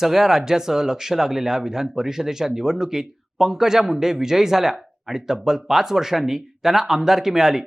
सगळ्या राज्याचं लक्ष लागलेल्या विधान परिषदेच्या निवडणुकीत पंकजा मुंडे विजयी झाल्या आणि तब्बल पाच वर्षांनी त्यांना आमदारकी मिळाली.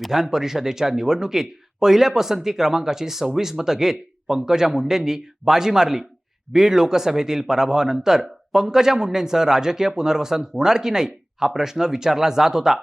विधान परिषदेच्या निवडणुकीत पहिल्या पसंती क्रमांकाची सव्वीस मतं घेत पंकजा मुंडेंनी बाजी मारली. बीड लोकसभेतील पराभवानंतर पंकजा मुंडेंचं राजकीय पुनर्वसन होणार की नाही हा प्रश्न विचारला जात होता.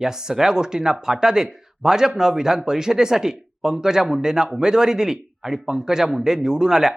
या सगळ्या गोष्टींना फाटा देत भाजपनं विधान परिषदेसाठी पंकजा मुंडेंना उमेदवारी दिली आणि पंकजा मुंडे निवडून आल्या.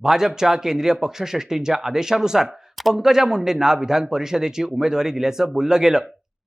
भाजपच्या केंद्रीय पक्षश्रेष्ठींच्या आदेशानुसार पंकजा मुंडेंना विधान परिषदेची उमेदवारी दिल्याचं बोललं गेलं.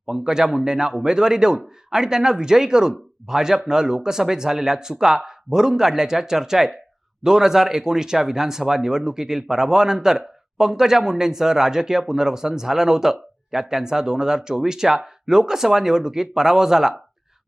पंकजा मुंडेंना उमेदवारी देऊन आणि त्यांना विजयी करून भाजपनं लोकसभेत झालेल्या चुका भरून काढल्याच्या चर्चा आहेत. दोन हजार एकोणीसच्या विधानसभा निवडणुकीतील पराभवानंतर पंकजा मुंडेंचं राजकीय पुनर्वसन झालं नव्हतं. त्यात त्यांचा दोन हजार चोवीसच्या लोकसभा निवडणुकीत पराभव झाला.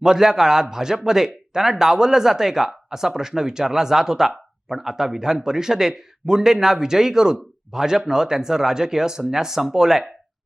मधल्या काळात भाजपमध्ये त्यांना डावललं जातंय का असा प्रश्न विचारला जात होता. पण आता विधान परिषदेत मुंडेंना विजयी करून भाजपनं त्यांचं राजकीय संन्यास संपवलाय.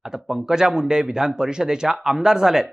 आता पंकजा मुंडे विधान परिषदेच्या आमदार झाल्यात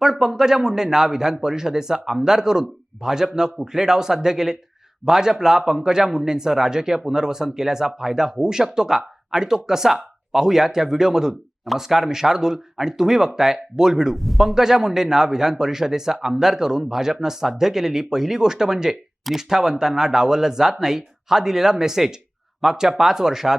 पण पंकजा मुंडेंना विधान परिषदेचं आमदार करून भाजपनं कुठले डाव साध्य केलेत? भाजपला पंकजा मुंडेंचं राजकीय पुनर्वसन केल्याचा फायदा होऊ शकतो का? आणि तो कसा? पाहूया त्या व्हिडिओमधून. नमस्कार मी शार्दूल आणि तुम्ही बघताय बोल भिडू. पंकजा मुंडेंना विधान परिषदेचा आमदार करून भाजपनं साध्य केलेली पहिली गोष्ट म्हणजे निष्ठावंतांना डावललं जात नाही हा दिलेला मेसेज मागच्या पाच वर्षात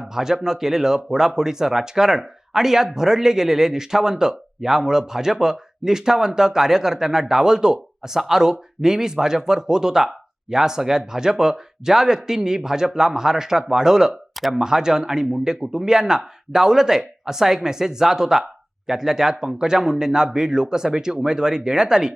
भाजपनं केलेलं फोडाफोडीचं राजकारण आणि यात भरडले गेलेले निष्ठावंत यामुळं भाजप निष्ठावंत कार्यकर्त्यांना डावलतो असा आरोप नेहमीच भाजपवर होत होता. या सगळ्यात भाजप ज्या व्यक्तींनी भाजपला महाराष्ट्रात वाढवलं त्या महाजन आणि मुंडे कुटुंबियांना डावलत आहे असा एक मेसेज जात होता. त्यातल्या त्यात पंकजा मुंडेंना बीड लोकसभेची उमेदवारी देण्यात आली.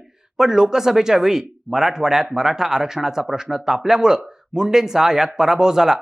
पण लोकसभेच्या वेळी मराठवाड्यात मराठा आरक्षणाचा प्रश्न तापल्यामुळं मुंडेंचा यात पराभव झाला.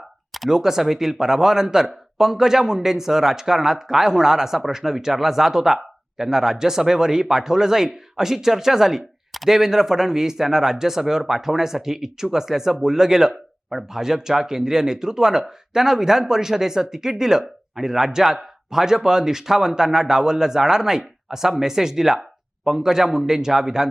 लोकसभेतील पराभवानंतर पंकजा मुंडेंचं राजकारणात काय होणार असा प्रश्न विचारला जात होता. त्यांना राज्यसभेवरही पाठवलं जाईल अशी चर्चा झाली. देवेंद्र फडणवीस त्यांना राज्यसभेवर पाठवण्यासाठी इच्छुक असल्याचं बोललं गेलं. पण भाजपच्या केंद्रीय नेतृत्वानं त्यांना विधान परिषदेचं तिकीट दिलं आणि राज्यात भाजप निष्ठावंतांना डावललं जाणार नाही असा मेसेज दिला. पंकजा मुंडेंच्या विधान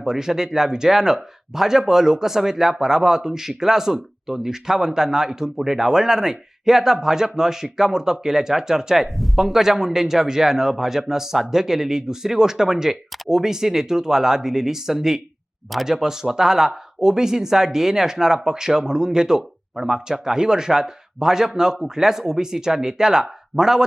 परिषदेतल्या विजयानं भाजप लोकसभेतल्या पराभवातून शिकला असून तो निष्ठावंतांना इथून पुढे डावलणार नाही. हे आता भाजपनं शिक्कामोर्तब केल्याच्या चर्चा आहेत. पंकजा मुंडेंच्या विजयानं भाजपनं साध्य केलेली दुसरी गोष्ट म्हणजे ओबीसी नेतृत्वाला दिलेली संधी. भाजप स्वतःला ओबीसींचा डीएनए असणारा पक्ष म्हणून घेतो. पण मागच्या काही वर्षात भाजपनं कुठल्याच ओबीसीच्या नेत्याला म्हणावं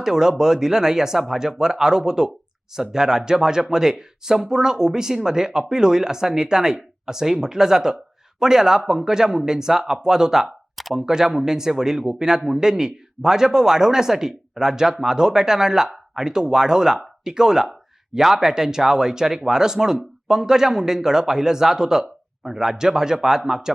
तेवढं बळ दिलं नाही असा भाजपवर आरोप होतो. सध्या राज्य भाजपमध्ये संपूर्ण ओबीसींमध्ये अपील होईल असा नेता नाही असंही म्हटलं जातं. पण याला पंकजा मुंडेंचा अपवाद होता. पंकजा मुंडेंचे वडील गोपीनाथ मुंडेंनी भाजप वाढवण्यासाठी राज्यात माधव पॅटर्न आणला आणि तो वाढवला टिकवला. या पॅटर्नच्या वैचारिक वारस म्हणून पंकजा मुंडेंकडे पाहिलं जात होतं. पण राज्य भाजपात मागच्या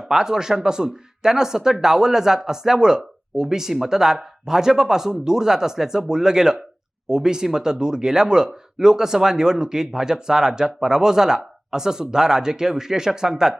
पाच वर्षांपासून त्यांना सतत डावललं जात असल्यामुळं ओबीसी मतदार भाजपपासून दूर जात असल्याचं बोललं गेलं. ओबीसी मतं दूर गेल्यामुळं लोकसभा निवडणुकीत भाजपचा राज्यात पराभव झाला असं सुद्धा राजकीय विश्लेषक सांगतात.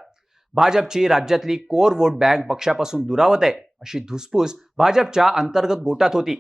भाजपची राज्यातली कोर वोट बँक पक्षापासून दुरावत आहे अशी धुसफूस भाजपच्या अंतर्गत गोटात होती.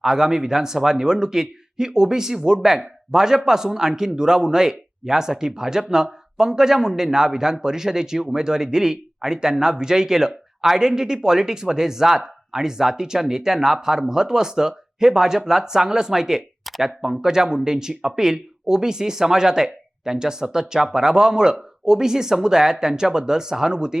आगामी विधानसभा निवडणुकीत ही ओबीसी वोट बँक भाजपपासून आणखीन दुरावू नये यासाठी भाजपनं पंकजा मुंडेंना विधान परिषदेची उमेदवारी दिली आणि त्यांना विजयी केलं. आयडेंटिटी पॉलिटिक्समध्ये जात आणि जातीच्या नेत्यांना फार महत्त्व असतं हे भाजपला चांगलंच माहिती आहे. त्यात पंकजा मुंडेंची अपील ओबीसी समाजात आहे. त्यांच्या सततच्या पराभवामुळं ओबीसी समुदायात त्यांच्याबद्दल सहानुभूती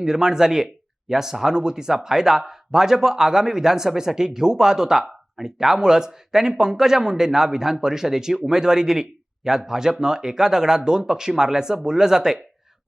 निर्माण झाली आहे या सहानुभूतीचा फायदा भाजप आगामी विधानसभेसाठी घेऊ पाहत होता आणि त्यामुळंच त्यांनी पंकजा मुंडेंना विधान परिषदेची उमेदवारी दिली. यात भाजपनं एका दगडात दोन पक्षी मारल्याचं बोललं जात आहे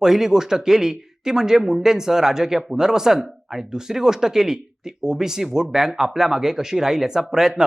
पहिली गोष्ट केली ती म्हणजे मुंडेंचं राजकीय पुनर्वसन आणि दुसरी गोष्ट केली ती ओबीसी व्होट बँक आपल्या मागे कशी राहील याचा प्रयत्न.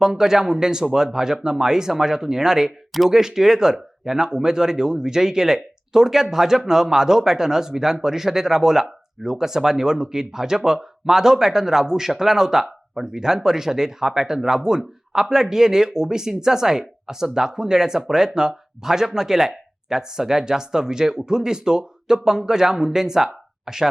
पंकजा मुंडेंसोबत भाजपनं माळी समाजातून येणारे योगेश टिळेकर यांना उमेदवारी देऊन विजयी केलंय. थोडक्यात भाजपनं माधव पॅटर्नच विधान परिषदेत राबवला. लोकसभा निवडणुकीत भाजप माधव पॅटर्न राबवू शकला नव्हता पण विधान परिषदेत हा पॅटर्न राबवून आपला डीएनए ओबीसींचाच आहे असं दाखवून देण्याचा प्रयत्न भाजपनं केलाय. त्यात सगळ्यात जास्त विजय उठून दिसतो तो पंकजा मुंडेंचा. अशा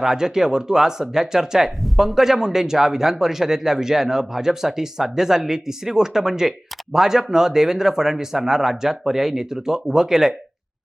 राजकीय वर्तुळात सध्या चर्चा आहे पंकजा मुंडेंच्या विधान परिषदेतल्या विजयानं भाजपसाठी साध्य झालेली तिसरी गोष्ट म्हणजे भाजपनं देवेंद्र फडणवीसांना राज्यात पर्यायी नेतृत्व उभं केलंय.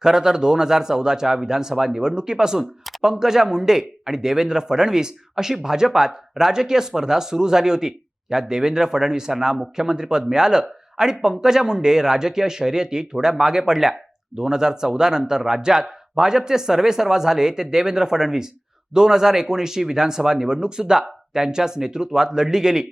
खरं तर दोन हजार चौदाच्या विधानसभा निवडणुकीपासून पंकजा मुंडे आणि देवेंद्र फडणवीस अशी भाजपात राजकीय स्पर्धा सुरू झाली होती. यात देवेंद्र फडणवीसांना मुख्यमंत्रीपद मिळालं आणि पंकजा मुंडे राजकीय शर्यती थोड्या मागे पडल्या. दोन हजार चौदा नंतर राज्यात भाजपचे सर्वे सर्वा झाले ते देवेंद्र फडणवीस. दोन हजार एकोणीसची विधानसभा निवडणूक सुद्धा त्यांच्याच नेतृत्वात लढली गेली.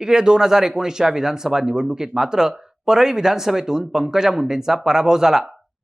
इकडे दोन हजार एकोणीसच्या विधानसभा निवडणुकीत मात्र परळी विधानसभेतून पंकजा मुंडेंचा पराभव झाला.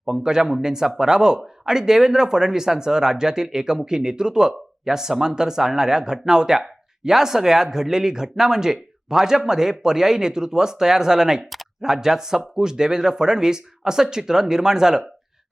पंकजा मुंडेंचा पराभव आणि देवेंद्र फडणवीसांचं राज्यातील एकमुखी नेतृत्व या समांतर चालणाऱ्या घटना होत्या. या सगळ्यात घडलेली घटना म्हणजे भाजपमध्ये पर्यायी नेतृत्वच तयार झालं नाही. राज्यात सबकुश देवेंद्र फडणवीस असं चित्र निर्माण झालं.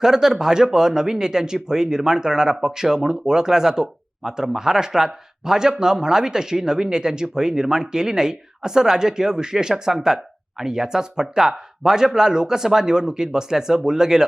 खरं तर भाजप नवीन नेत्यांची फळी निर्माण करणारा पक्ष म्हणून ओळखला जातो. मात्र महाराष्ट्रात भाजपनं म्हणावी तशी नवीन नेत्यांची फळी निर्माण केली नाही असं राजकीय विश्लेषक सांगतात. आणि याचाच फटका भाजपला लोकसभा निवडणुकीत बसल्याचं बोललं गेलं.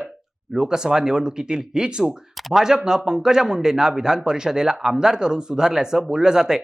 लोकसभा निवडणुकीतील ही चूक भाजपनं पंकजा मुंडेंना विधान परिषदेला आमदार करून सुधारल्याचं बोललं जातंय.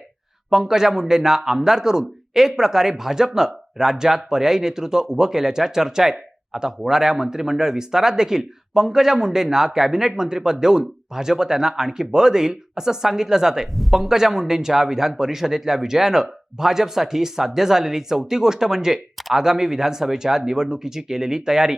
पंकजा मुंडेंना आमदार करून एक प्रकारे भाजपनं राज्यात पर्यायी नेतृत्व उभं केल्याच्या चर्चा आहेत. आता होणाऱ्या मंत्रिमंडळ विस्तारात देखील पंकजा मुंडेंना कॅबिनेट मंत्रीपद देऊन भाजप त्यांना आणखी बळ देईल असं सांगितलं जात आहे पंकजा मुंडेंच्या विधान परिषदेतल्या विजयानं भाजपसाठी साध्य झालेली चौथी गोष्ट म्हणजे आगामी विधानसभेच्या निवडणुकीची केलेली तयारी.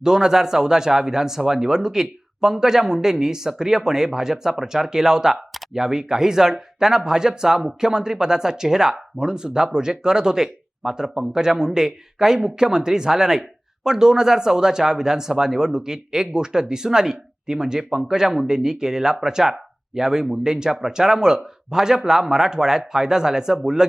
दोन हजार चौदाच्या विधानसभा निवडणुकीत पंकजा मुंडेंनी सक्रियपणे भाजपचा प्रचार केला होता. यावेळी काही जण त्यांना भाजपचा मुख्यमंत्री पदाचा चेहरा म्हणून सुद्धा प्रोजेक्ट करत होते. मात्र पंकजा मुंडे काही मुख्यमंत्री झाल्या नाहीत. पण दोन हजार चौदाच्या विधानसभा निवडणुकीत एक गोष्ट दिसून आली. ती म्हणजे पंकजा मुंडेंनी केलेला प्रचार. यावेळी मुंडेंच्या प्रचारामुळं भाजपला मराठवाड्यात फायदा झाल्याचं बोललं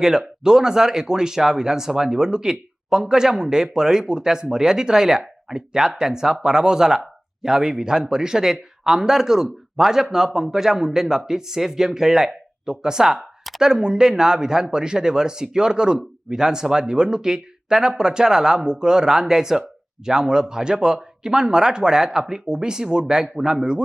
गेलं. दोन हजार एकोणीसच्या विधानसभा निवडणुकीत पंकजा मुंडे परळीपुरत्याच मर्यादित राहिल्या आणि त्यात त्यांचा पराभव झाला. यावेळी विधान परिषदेत आमदार करून भाजपनं पंकजा मुंडेंबाबतीत सेफ गेम खेळलाय. तो कसा? तर मुंडेंना विधान परिषदेवर सिक्युअर करून विधानसभा निवडणुकीत त्यांना प्रचाराला मोकळं रान द्यायचं. ज्यामुळं भाजप किमान मराठवाड्यात आपली ओबीसी वोट बँक पुन्हा मिळवू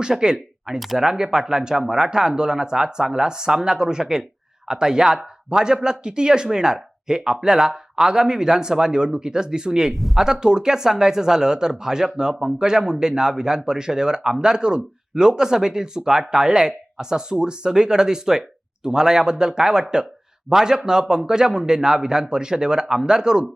शकेल आणि जरांगे पाटलांच्या मराठा आंदोलनाचा चांगला सामना करू शकेल. आता यात भाजपला किती यश मिळणार हे आपल्याला आगामी विधानसभा निवडणुकीतच दिसून येईल. आता थोडक्यात सांगायचं झालं तर भाजपनं पंकजा मुंडेंना विधान परिषदेवर आमदार करून लोकसभेतील चुका टाळल्यात असा सूर सगळीकडे दिसतोय. तुम्हाला याबद्दल काय वाटतं? भाजपनं पंकजा मुंडेंना विधान परिषदेवर आमदार करून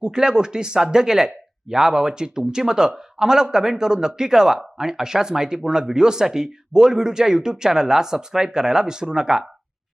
कुठल्या गोष्टी साध्य केल्यात? याबाबतची तुमची मतं आम्हाला कमेंट करून नक्की कळवा. आणि अशाच माहितीपूर्ण व्हिडिओजसाठी बोल व्हिडिओच्या यूट्यूब चॅनलला सबस्क्राईब करायला विसरू नका.